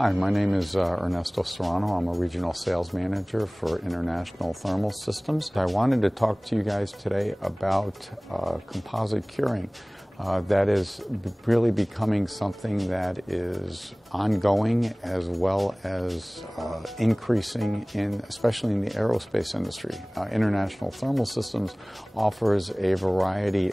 Hi, my name is uh, Ernesto Serrano. I'm a regional sales manager for International Thermal Systems. I wanted to talk to you guys today about uh, composite curing. Uh, that is really becoming something that is ongoing as well as uh, increasing in, especially in the aerospace industry. Uh, International Thermal Systems offers a variety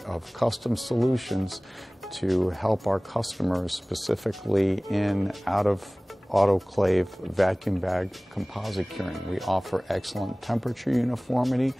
of custom solutions to help our customers specifically in out of autoclave vacuum bag composite curing. We offer excellent temperature uniformity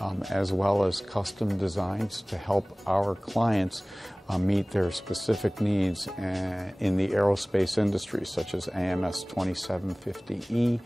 um, as well as custom designs to help our clients uh, meet their specific needs uh, in the aerospace industry, such as AMS 2750E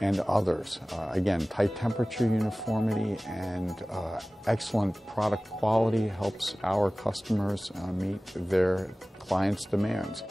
and others. Uh, again, tight temperature uniformity and uh, excellent product quality helps our customers uh, meet their clients' demands.